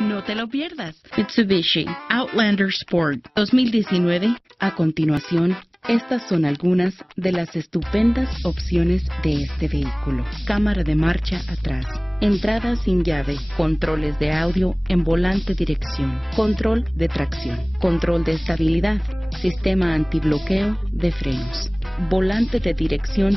No te lo pierdas. Mitsubishi Outlander Sport 2019. A continuación, estas son algunas de las estupendas opciones de este vehículo. Cámara de marcha atrás. Entrada sin llave. Controles de audio en volante dirección. Control de tracción. Control de estabilidad. Sistema antibloqueo de frenos. Volante de dirección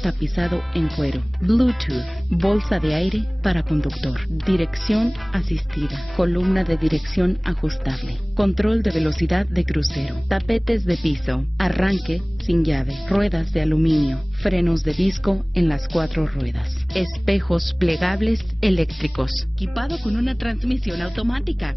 tapizado en cuero. Bluetooth. Bolsa de aire para conductor. Dirección asistida. Columna de dirección ajustable. Control de velocidad de crucero. Tapetes de piso. Arranque sin llave. Ruedas de aluminio. Frenos de disco en las cuatro ruedas. Espejos plegables eléctricos. Equipado con una transmisión automática.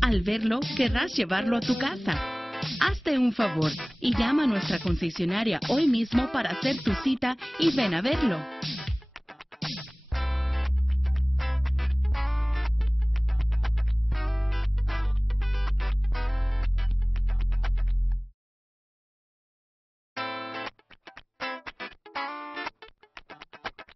Al verlo, querrás llevarlo a tu casa. Hazte un favor y llama a nuestra concesionaria hoy mismo para hacer tu cita y ven a verlo.